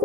เย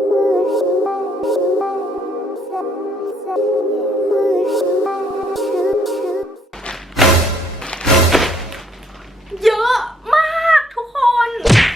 อะมากทุกคน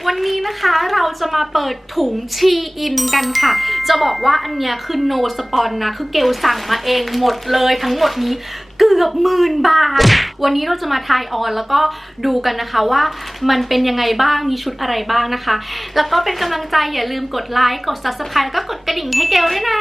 วันนี้นะคะเราจะมาเปิดถุงชีอินกันค่ะ จะบอกว่าอันเนี้ยคือโนสปอนนะ คือเกลสั่งมาเองหมดเลยทั้งหมดนี้เกือบหมื่นบาท วันนี้เราจะมาทายออนแล้วก็ดูกันนะคะว่ามันเป็นยังไงบ้าง มีชุดอะไรบ้างนะคะ แล้วก็เป็นกำลังใจอย่าลืมกดไลค์ กด subscribe แล้วก็กดกระดิ่งให้เกลด้วยนะ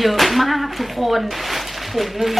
เยอะมากทุกคนถุงหนึ่ง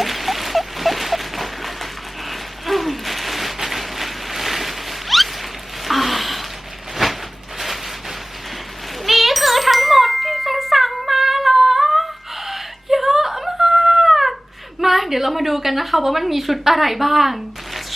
กันนะคะว่ามันมีชุดอะไรบ้าง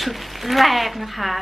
ชุดแรกนะคะ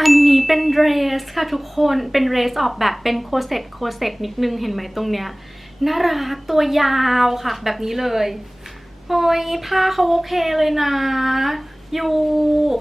อันนี้เป็นเดรสค่ะทุกคนเป็นเดรสออกแบบเป็นโคเซ็ตโคเซ็ตนิดนึงเห็นไหมตรงเนี้ยน่ารักตัวยาวค่ะ แบบนี้เลยโอ้ยผ้าเขาโอเคเลยนะยู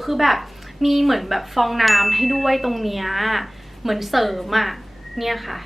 คือแบบมีเหมือนแบบฟองน้ำให้ด้วยตรงเนี้ยเหมือนเสริมอะ่ะเนี่ยค่ะ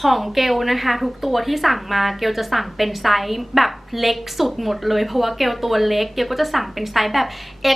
ของเกลนะคะ ทุกตัวที่สั่งมาเกลจะสั่งเป็นไซส์แบบเล็กสุดหมดเลย เพราะว่าเกลตัวเล็กเกลก็จะสั่งเป็นไซส์แบบ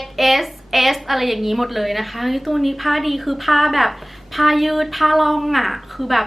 XS S อะไรอย่างนี้หมดเลยนะคะตัวนี้ผ้าดีคือผ้าแบบผ้ายืดผ้าล่องอะ่ะ คือแบบ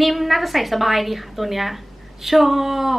นิ่มน่าจะใส่สบายดีค่ะตัวเนี้ยชอ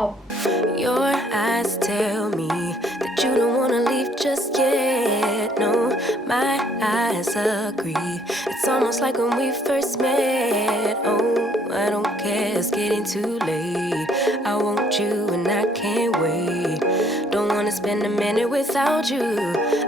บ Your eyes tell me that you don't wanna leave just yet. My eyes agree. It's almost like when we first met. Oh, I don't care, it's getting too late. I want you and I can't wait. Don't wanna spend a minute without you.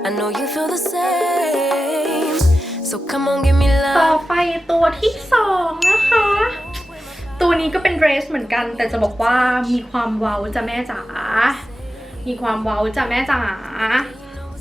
I know you feel the same. So come on, give me ต่อ love. ไปตัวที่สองนะคะ ตัวนี้ก็เป็นเดรสเหมือนกัน แต่จะบอกว่ามีความเว้าจะแม่จ๋า มีความเว้าจะแม่จ๋า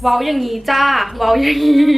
ว้าอย่างนี้จ้าเว้าอย่างนี้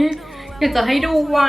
อยากจะให้ดูว่า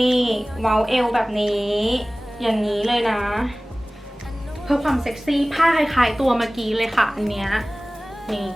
นี่เว้าเอวแบบนี้ อย่างนี้เลยนะ เพื่อความเซ็กซี่ผ้าคล้ายๆตัวเมื่อกี้เลยค่ะอันเนี้ยนี่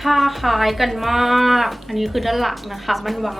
ผ้าคล้ายกันมาก อันนี้คือด้านหลังนะคะ มันเว้า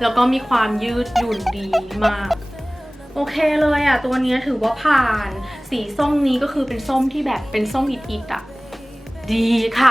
แล้วก็มีความยืดหยุ่นดีมาก โอเคเลยอะ ตัวนี้ถือว่าผ่าน สีส้มนี้ก็คือเป็นส้มที่แบบเป็นส้มอิดๆอะ ดีค่ะ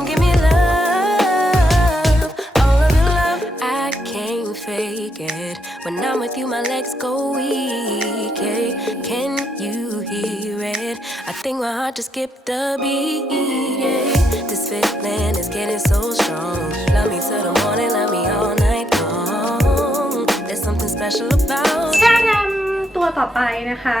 fake it. When I'm with you, my legs go weak. Yeah. Can you hear it? I think my heart just skipped a beat. Yeah. This feeling is getting so strong. Love me till the morning, love me all night long. There's something special about แช่ดำตัวต่อไปนะคะ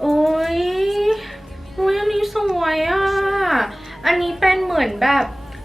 โอ้ยโอ้ยอันนี้สวยอะ อันนี้เป็นเหมือนแบบ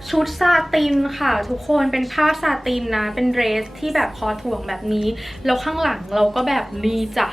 ชุดซาตินค่ะ ทุกคนเป็นผ้าซาตินนะ เป็นเดรสที่แบบคอถ่วงแบบนี้ แล้วข้างหลังเราก็แบบนี้จ้ะ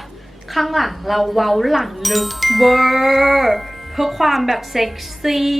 ข้างหลังเราเว้าหลังลึกเวอร์เพื่อความแบบเซ็กซี่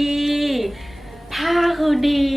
ผ้าคือดี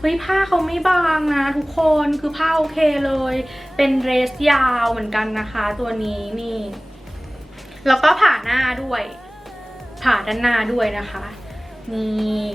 เฮ้ยผ้าเขาไม่บางนะทุกคน คือผ้าโอเคเลย เป็นเดรสยาวเหมือนกันนะคะ ตัวนี้นี่ แล้วก็ผ่าหน้าด้วย ผ่าด้านหน้าด้วยนะคะ นี่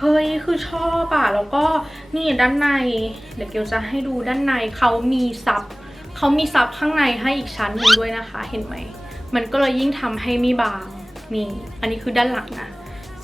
เฮ้ย คือชอบอะแล้วก็นี่ด้านใน เดี๋ยวเกียวจะให้ดูด้านในเขามีซับเขามีซับข้างในให้อีกชั้นหนึ่งด้วยนะคะ เห็นไหม มันก็เลยยิ่งทำให้ไม่บาง นี่ อันนี้คือด้านหลังนะ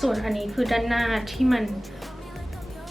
ส่วนอันนี้คือด้านหน้าที่มัน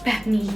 แบบนี้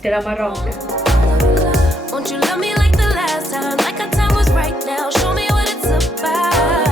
เดี๋ยวเรามาลองกัน Won't you love me like the last time? Like our time was right now. Show me what it's about.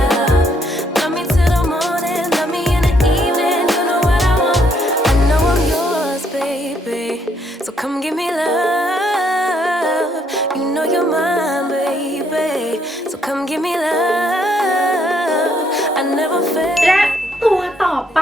Come give me love. You know you're mine, baby. So come give me love. I never fail. และตัวต่อไป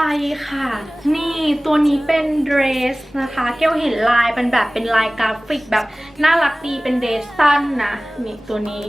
ค่ะ นี่ตัวนี้เป็นเดรสนะคะ เกียวเห็นลายเป็นแบบเป็นลายกราฟิกแบบน่ารักดีเป็นเดรสสั้นนะนี่ตัวนี้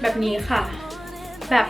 แบบนี้ค่ะ แบบ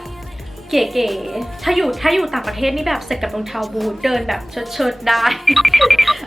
เก๋ๆ ถ้าอยู่ถ้าอยู่ต่างประเทศนี่แบบใส่กับรองเท้าบูทเดินแบบเชิดๆได้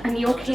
อันนี้โอเค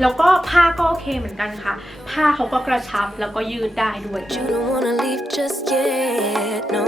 แล้วก็ผ้าก็โอเคเหมือนกันค่ะ ผ้าเขาก็กระชับแล้วก็ยืดได้ด้วย You don't wanna leave just yet. No,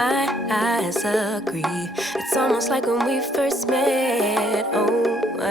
my eyes agree. It's almost like when we first met. Oh,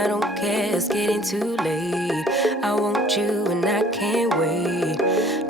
I don't care, it's getting too late. I want you and I can't wait.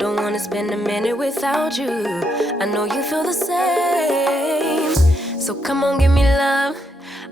Don't wanna wanna spend a minute without you. I know you feel the same. So come on, give me love.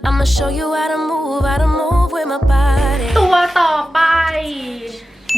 I'ma show you how to move, how to move with my body. ตัวต่อไป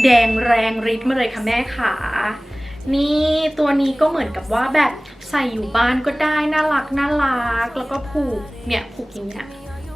แดงแรงฤทธิ์มาเลยค่ะแม่ขานี่ตัวนี้ก็เหมือนกับว่าแบบใส่อยู่บ้านก็ได้น่ารักน่ารัก แล้วก็ผูกเนี่ยผูกอย่างเงี้ย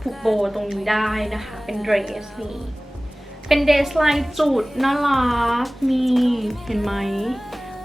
ผูกโบตรงนี้ได้นะคะ เป็นเดรสนี่เป็นเดรสลายจุดน่ารักนี่เห็นไหม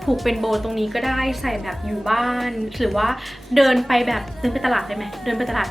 ผูกเป็นโบตรงนี้ก็ได้ใส่แบบอยู่บ้าน หรือว่าเดินไปแบบเดินไปตลาดได้ไหมเดินไปตลาด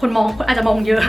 คนมองคนอาจจะมองเยอะ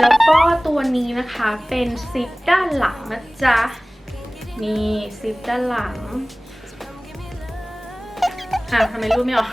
แล้วก็ตัวนี้นะคะเป็นซิปด้านหลังนะจ๊ะนี่ซิปด้านหลังอะทำไมรูปไม่ออก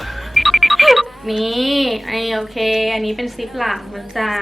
นี่ไอโอเค อันนี้เป็นซิปหลังนะจ๊ะ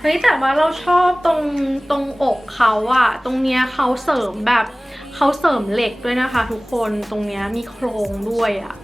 เฮ้ยแต่ว่าเราชอบตรงตรงอกเขาอะตรงเนี้ยเขาเสริมแบบเขาเสริมเหล็กด้วยนะคะ ทุกคนตรงเนี้ยมีโครงด้วยอะ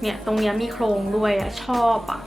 เนี่ยตรงเนี้ยมีโครงด้วยอะชอบอะ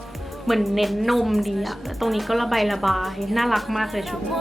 เหมือนเน้นนมดีอะแล้วตรงนี้ก็ระบายระบายน่ารักมากเลยชุดนี้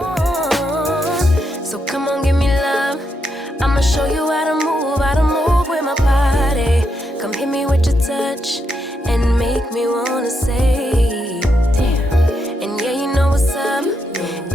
So come on, give me love. I'ma show you how to move, how to move with my body. Come hit me with your touch and make me wanna say, damn. And yeah, you know what's up.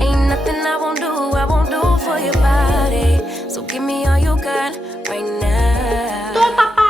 Ain't nothing I won't do, I won't do for your body. So give me all you got right ตัว now. ต่อไป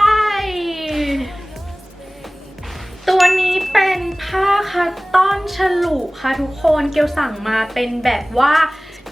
ตัวนี้เป็นผ้าคัตตอนฉลุค่ะทุกคนเกียวสั่งมาเป็นแบบว่า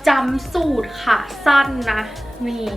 จำสูตรขาสั้นนะ นี่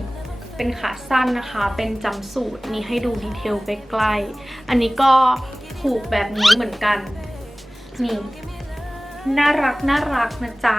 เป็นขาสั้นนะคะ เป็นจำสูตรนี่ให้ดูดีเทลใกล้ๆอันนี้ก็ ผูกแบบนี้เหมือนกัน นี่ น่ารักน่ารักนะจ๊ะ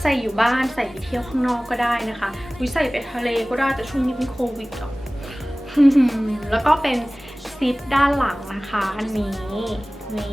ใส่อยู่บ้านใส่ไปเที่ยวข้างนอกก็ได้นะคะวิใส่ไปทะเลก็ได้แต่ช่วงนี้เป็นโควิดอะแล้วก็เป็นซิปด้านหลังนะคะ อันนี้ นี่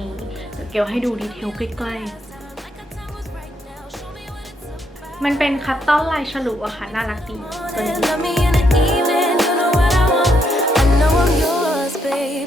เดี๋ยวเกลให้ดูดีเทลใกล้ๆ มันเป็นคัตตอนลายฉลุอะค่ะ น่ารักดีตัวนี้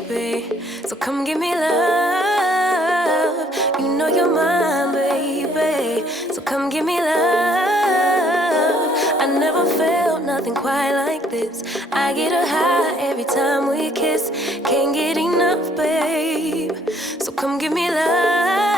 baby. So come give me love. You know you're mine, baby. So come give me love. I never felt nothing quite like this. I get a high every time we kiss. Can't get enough, babe. So come give me love.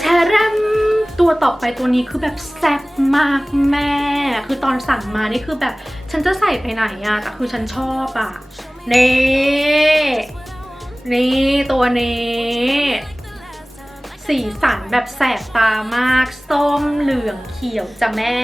แชรมตัวต่อไปตัวนี้คือแบบแซ่บมากแม่ คือตอนสั่งมานี่คือแบบฉันจะใส่ไปไหนอะแต่คือฉันชอบอะ นี่ นี่ตัวนี้ สีสันแบบแสบตามาก ส้มเหลืองเขียวจะแม่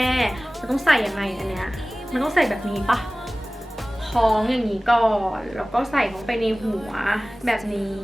มันต้องใส่ยังไงอันเนี้ย มันต้องใส่แบบนี้ปะคล้องอย่างนี้ก่อน แล้วก็ใส่ลงไปในหัวแบบนี้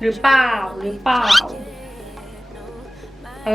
หรือเปล่า หรือเปล่า เอ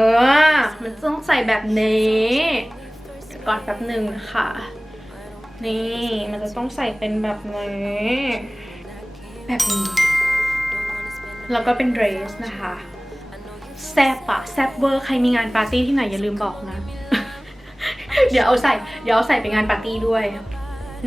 อ มันต้องใส่แบบนี้เดี๋ยวก่อนแป๊บหนึ่งค่ะ นี่มันจะต้องใส่เป็นแบบนี้ แบบนี้ แล้วก็เป็นเดรสนะคะ แซบอะแซบเวอร์ใครมีงานปาร์ตี้ที่ไหนอย่าลืมบอกนะ เดี๋ยวเอาใส่ เดี๋ยวเอาใส่ไปงานปาร์ตี้ด้วย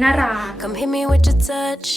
น่ารัก Come hit me with your touch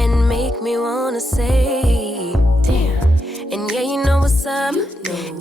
and make me wanna say, damn. And yeah, you know what's up.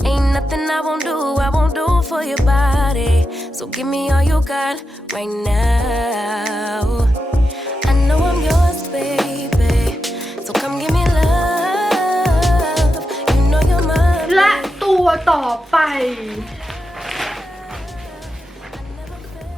Ain't nothing I won't do, I won't do for your body. So give me all you got right now. I know I'm yours, baby. So come give me love. You know you're mine. และตัวต่อไป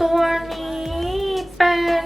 ตัวนี้เป็น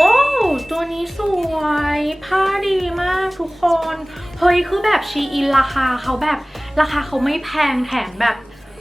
ว้าวตัวนี้สวย ผ้าดีมากทุกคน เฮ้ยคือแบบชีอินราคาเขาแบบ ราคาเขาไม่แพงแถมแบบ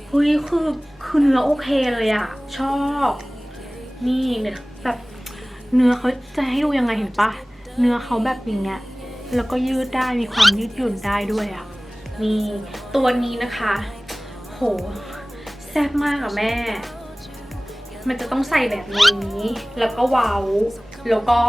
เฮ้ยคือ คือเนื้อโอเคเลยอะชอบ นี่เนี่ยแบบเนื้อเขาจะให้ดูยังไงเห็นปะเนื้อเขาแบบอย่างเงี้ยแล้วก็ยืดได้มีความยืดหยุ่นได้ด้วยอะนี่ตัวนี้นะคะ โหแซ่บมากอะแม่ มันจะต้องใส่แบบนี้ แล้วก็เว้า แล้วก็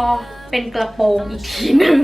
เป็นกระโปรงอีกทีหนึ่ง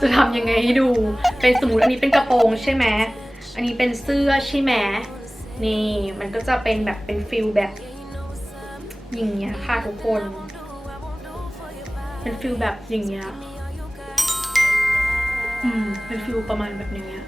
จะทำยังไงให้ดู เป็นสมมติอันนี้เป็นกระโปรงใช่ไหม อันนี้เป็นเสื้อใช่ไหม นี่มันก็จะเป็นแบบเป็นฟิลแบบอย่างเงี้ยค่ะทุกคน เป็นฟิลแบบอย่างเงี้ย อืม เป็นฟิลประมาณแบบอย่างเงี้ย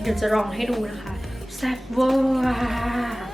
เดี๋ยวจะลองให้ดูนะคะแซ่บเวอร์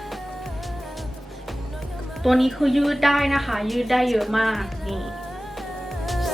ตัวนี้คือยืดได้นะคะ ยืดได้เยอะมากนี่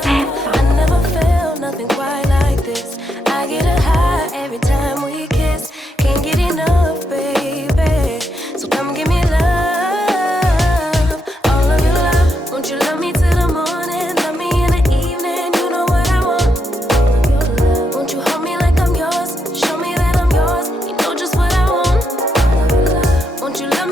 แซ่บ nothing quite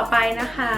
อไปนะคะ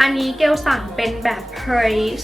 อันนี้เกลสั่งเป็นแบบเพร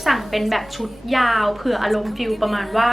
สั่งเป็นแบบชุดยาวเผื่ออารมณ์ฟิลประมาณว่า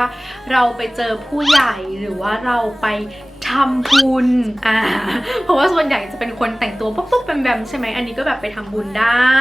เราไปเจอผู้ใหญ่หรือว่าเราไปทำบุญ อ่า เพราะว่าส่วนใหญ่จะเป็นคนแต่งตัวปุ๊บปุ๊บแบมแบมใช่ไหม อันนี้ก็แบบไปทำบุญได้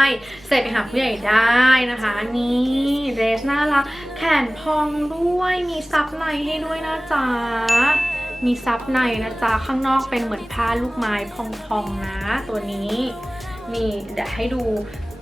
ใส่ไปหาผู้ใหญ่ได้นะคะนนี่เดรสน่ารัก แขนพองด้วย มีซับในให้ด้วยนะจ๊ะ มีซับในนะจ๊ะ ข้างนอกเป็นเหมือนผ้าลูกไม้พองๆนะ ตัวนี้ นี่เดี๋ยวให้ดู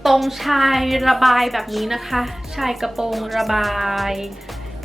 ตรงชายระบายแบบนี้นะคะ ชายกระโปรงระบาย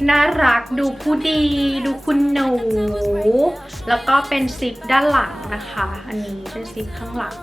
น่ารักดูผู้ดี ดูคุณหนู แล้วก็เป็นซิปด้านหลังนะคะ อันนี้เป็นซิปข้างหลัง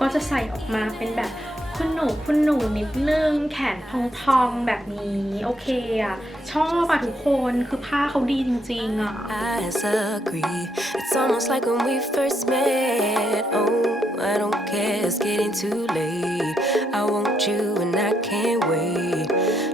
ก็จะใส่ออกมาเป็นแบบคุณหนูคุณหนูนิดนึง แขนพองๆแบบนี้ โอเคอะชอบอะทุกคนคือผ้าเขาดีจริงๆอะ eyes agree. It's almost like when we first met. Oh, I don't care, it's getting too late. I want you and I can't wait.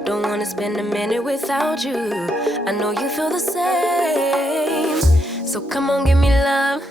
Don't wanna spend a minute without you. I know you feel the same. So come on, give me love.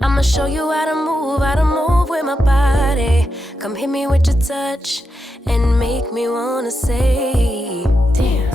I'ma show you how to move, how to move with my body. Come hit me with your touch and make me wanna say, damn.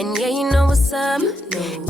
And yeah, you know what's up.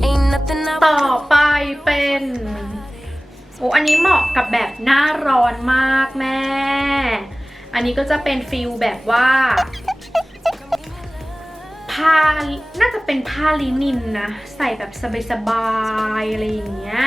Ain't nothing I ต่อไปเป็น โอ้อันนี้เหมาะกับแบบหน้าร้อนมากแม่ อันนี้ก็จะเป็นฟิลแบบว่าผ้าน่าจะเป็นผ้าลินินนะ ใส่แบบสบายๆอะไรอย่างเงี้ย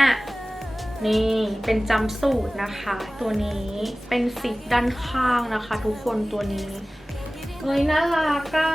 นี่เป็นจำสูตรนะคะ ตัวนี้เป็นซิปด้านข้างนะคะ ทุกคนตัวนี้เอ้ยน่ารักอะ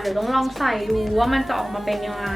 เดี๋ยวต้องลองใส่ดูว่ามันจะออกมาเป็นยังไง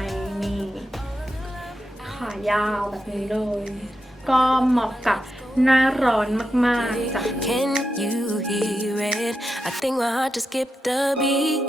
นี่ขายาวแบบนี้เลย ก็เหมาะกับหน้าร้อนมากๆจ้ะ Can you hear it? I think my heart just skipped a beat.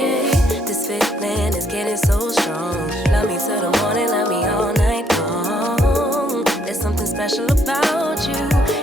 Yeah. This feeling is getting so strong. Love me till the morning, love me all night long. There's something special about you.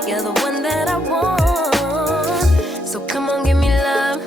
You're the one that I want. So come on, give me love.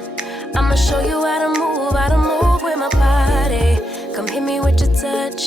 I'ma show you how to move, how to move with my body. Come hit me with your touch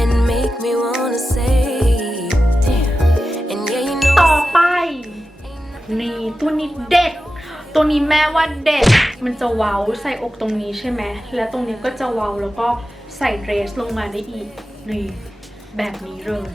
and make me wanna say, นี่ตัวนี้เด็ด ตัวนี้แม่ว่าเด็ด มันจะเว้าใส่อกตรงนี้ใช่ไหม แล้วตรงนี้ก็จะเว้าแล้วก็ใส่เดรสลงมาได้อีก นี่แบบนี้เลย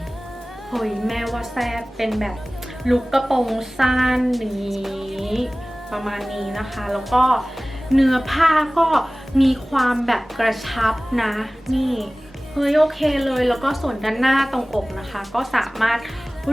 เฮ้ยแม่ว่าแซ่บเป็นแบบลุกกระโปรงสั้นนี้ ประมาณนี้นะคะ แล้วก็เนื้อผ้าก็มีความแบบกระชับนะ นี่เฮ้ยโอเคเลย แล้วก็ส่วนด้านหน้าตรงอกนะคะ ก็สามารถ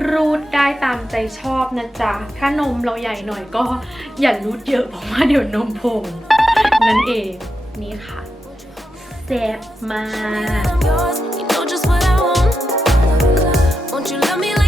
รูดได้ตามใจชอบนะจ๊ะ ถ้านมเราใหญ่หน่อยก็อย่ารูดเยอะเพราะว่าเดี๋ยวนมพงนั่นเองนี่ค่ะแซ่บมาก Won't you love me like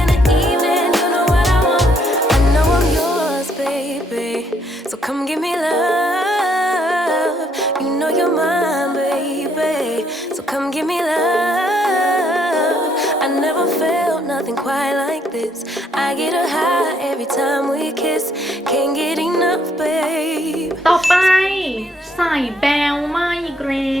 ส่แบลมาอีกแล้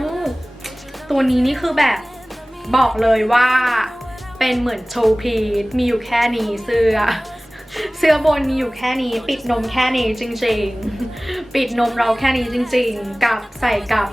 วตัวนี้นี่คือแบบบอกเลยว่าเป็นเหมือนโชว์พีทมีอยู่แค่นี้เสื้อ เสื้อบนมีอยู่แค่นี้ ปิดนมแค่นี้จริงๆ ปิดนมเราแค่นี้จริง ๆ กับใส่กับ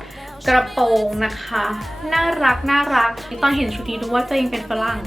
กระโปรงนะคะ น่ารักน่ารักตอนเห็นชุดนี้ดูว่าตัวเองเป็นฝรั่ง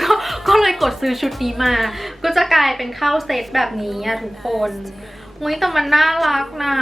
ก็ก็เลยกดซื้อชุดนี้มา ก็จะกลายเป็นเข้าเซตแบบนี้อะทุกคน อุ้ยแต่มันน่ารักนะ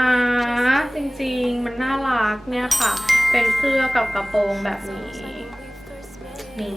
จริงๆ มันน่ารักเนี่ยค่ะ เป็นเสื้อกับกระโปรงแบบนี้นี่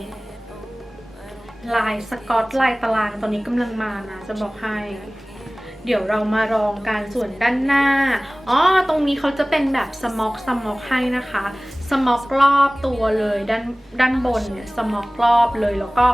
ลายสกอตลายตารางตอนนี้กำลังมานะ จะบอกให้ เดี๋ยวเรามาลองการส่วนด้านหน้าอ๋อตรงนี้เขาจะเป็นแบบสม็อกสม็อกให้นะคะสม็อกรอบตัวเลยด้านด้านบนเนี่ยสม็อกรอบเลยแล้วก็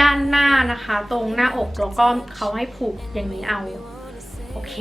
ด้านหน้านะคะ ตรงหน้าอกแล้วก็เขาให้ผูกอย่างนี้เอา โอเค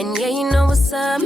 And yeah, you know what's up.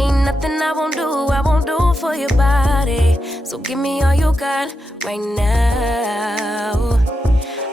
Ain't nothing I won't do, I won't do for your body. So give me all you got right now.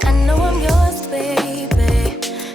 I know I'm yours, baby.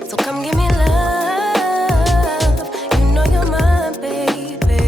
So come give me love. You know you're mine, baby.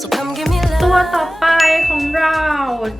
So come give me ตัว love. ต่อไปของเรา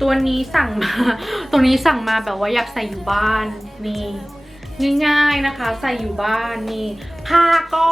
ตัวนี้สั่งมา ตัวนี้สั่งมาแบบว่าอยากใส่อยู่บ้านนี่ ง่ายๆนะคะ ใส่อยู่บ้านนี่ผ้าก็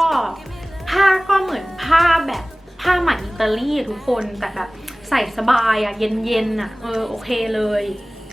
ผ้าก็เหมือนผ้าแบบผ้าไหมอิตาลีทุกคนแต่แบบใส่สบายอะเย็นๆอะเออโอเคเลย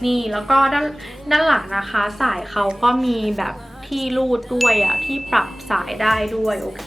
นี่แล้วก็ด้านด้านหลังนะคะ สายเขาก็มีแบบที่รูดด้วยอะที่ปรับสายได้ด้วยโอเค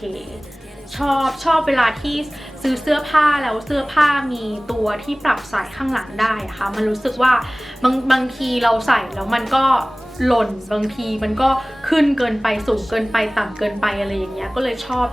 ชอบชอบเวลาที่ซื้อเสื้อผ้าแล้วเสื้อผ้ามีตัวที่ปรับสายข้างหลังได้ะค่ะ มันรู้สึกว่าบางบางทีเราใส่แล้วมันก็ หล่นบางทีมันก็ขึ้นเกินไปสูงเกินไปต่ำเกินไปอะไรอย่างเงี้ยก็เลยชอบ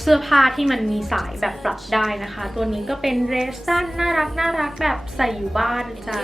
เสื้อผ้าที่มันมีสายแบบปรับได้นะคะ ตัวนี้ก็เป็นเรสสั้นน่ารักน่ารักแบบใส่อยู่บ้านจ้า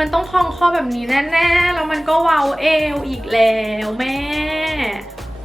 มันต้องคล้องคอแบบนี้แน่ๆ แล้วมันก็เว้าเอวอีกแล้วแม่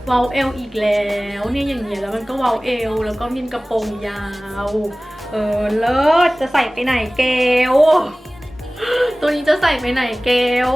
เว้าเอวอีกแล้วเนี่ยอย่างเงี้ยแล้วมันก็เว้าเอว แล้วก็มีกระโปรงยาว เออเลิศจะใส่ไปไหนเกลตัวนี้จะใส่ไปไหนเกล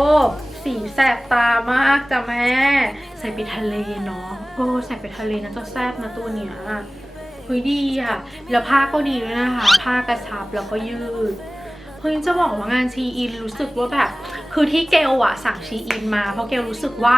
สีแสบตามากจ้ะแม่ ใส่ไปทะเลเนาะโอ้ใส่ไปทะเลนะจะแซบนะตัวเนี้ยเฮ้ยดีอะ แล้วผ้าก็ดีด้วยนะคะ ผ้ากระชับแล้วก็ยืด เฮ้ยจะบอกว่างานชีอินรู้สึกว่าแบบ คือที่เกลอะสั่งชีอินมา เพราะเกลรู้สึกว่า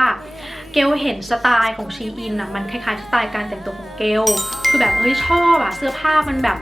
เกลเห็นสไตล์ของชีอินอะมันคล้ายๆสไตล์การแต่งตัวของเกลคือแบบเฮ้ยชอบอะเสื้อผ้ามันแบบ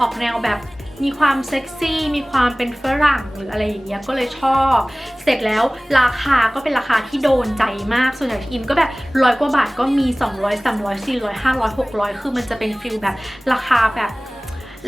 ออกแนวแบบมีความเซ็กซี่มีความเป็นฝรั่งหรืออะไรอย่างเงี้ยก็เลยชอบ เสร็จแล้วราคาก็เป็นราคาที่โดนใจมากส่วนใหญ่ที่อินก็แบบร้อยกว่าบาทก็มี 200 300 400 500 600 คือมันจะเป็นฟิลแบบราคาแบบ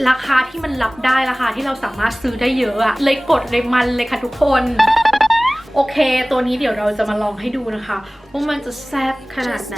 ราคาที่มันรับได้ราคาที่เราสามารถซื้อได้เยอะอะเลยกดเลยมันเลยค่ะทุกคน โอเค ตัวนี้เดี๋ยวเราจะมาลองให้ดูนะคะว่ามันจะแซ่บขนาดไหน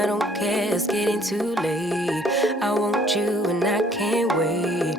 I don't care, it's getting too late. I want you and I can't wait.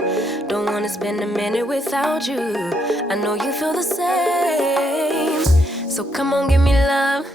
Don't wanna spend a minute without you. I know you feel the same. So come on, give me love.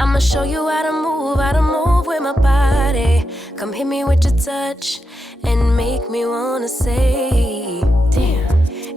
I'ma show you how to move, how to move with my body. Come hit me with your touch and make me wanna say, damn.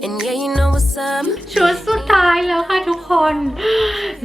And yeah, you know what's up. ชุดสุดท้ายแล้วค่ะทุกคน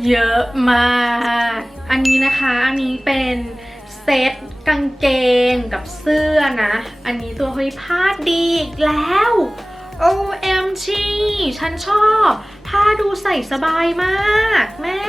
เยอะมาก อันนี้นะคะ อันนี้เป็นเซตกางเกงกับเสื้อนะ อันนี้ตัวเฮ้ยผ้าดีอีกแล้ว OMG ฉันชอบ ผ้าดูใส่สบายมาก แม่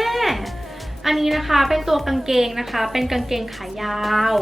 อันนี้นะคะเป็นตัวกางเกงนะคะ เป็นกางเกงขายาว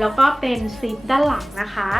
แล้วก็เป็นซิปด้านหลังนะคะ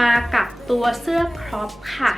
มากับตัวเสื้อครอปค่ะ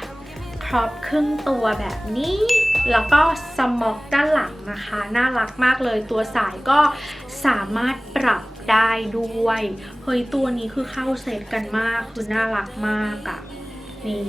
ครอปครึ่งตัวแบบนี้ แล้วก็สมอกด้านหลังนะคะ น่ารักมากเลยตัวสายก็สามารถปรับได้ด้วยเฮ้ยตัวนี้คือเข้าเซตกันมากคือน่ารักมากอะนี่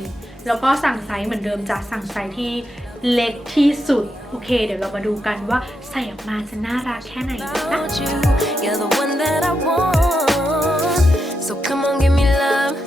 แล้วก็สั่งไซส์เหมือนเดิมจะสั่งไซส์ที่ เล็กที่สุด โอเค เดี๋ยวเรามาดูกันว่าใส่ออกมาจะน่ารักแค่ไหนนะ So come on, give me love.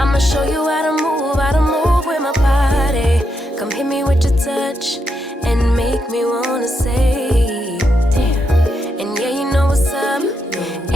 I'ma show you how to move, how to move with my body. Come hit me with your touch and make me wanna say, damn. And yeah, you know what's up.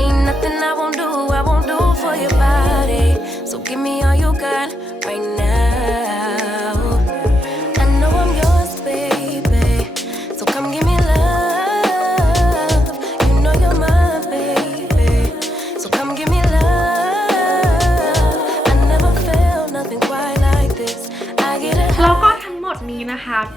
Ain't nothing I won't do, I won't do for your body. So give me all you got right now.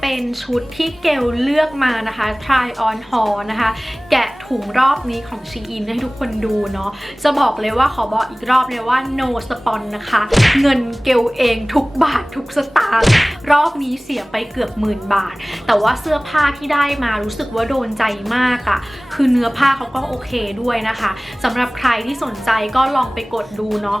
เป็นชุดที่เกลเลือกมานะคะ try on haul นะคะ แกะถุงรอบนี้ของชีอินให้ทุกคนดูเนาะจะบอกเลยว่าขอบอกอีกรอบเลยว่า no spon นะคะ เงินเกลเองทุกบาททุกสตางค์ รอบนี้เสียไปเกือบหมื่นบาท แต่ว่าเสื้อผ้าที่ได้มารู้สึกว่าโดนใจมากอะคือเนื้อผ้าเขาก็โอเคด้วยนะคะสำหรับใครที่สนใจก็ลองไปกดดูเนาะ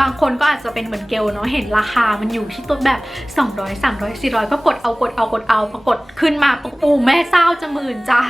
บางคนก็อาจจะเป็นเหมือนเกลเนาะเห็นราคามันอยู่ที่ตัวแบบ 200 300 400 ก็กดเอากดเอากดเอาพอกดขึ้นมาปุ๊บแม่เศร้าจะหมื่นจ้า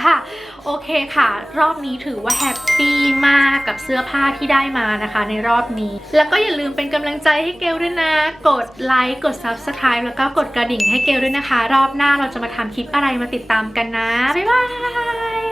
โอเคค่ะ รอบนี้ถือว่าแฮปปี้มากกับเสื้อผ้าที่ได้มานะคะ ในรอบนี้ แล้วก็อย่าลืมเป็นกำลังใจให้เกลด้วยนะ กดไลค์กด Subscribe แล้วก็กดกระดิ่งให้เกลด้วยนะคะ รอบหน้าเราจะมาทำคลิปอะไรมาติดตามกันนะ บ๊ายบาย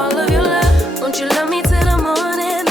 All of your love, won't you love me till the morning?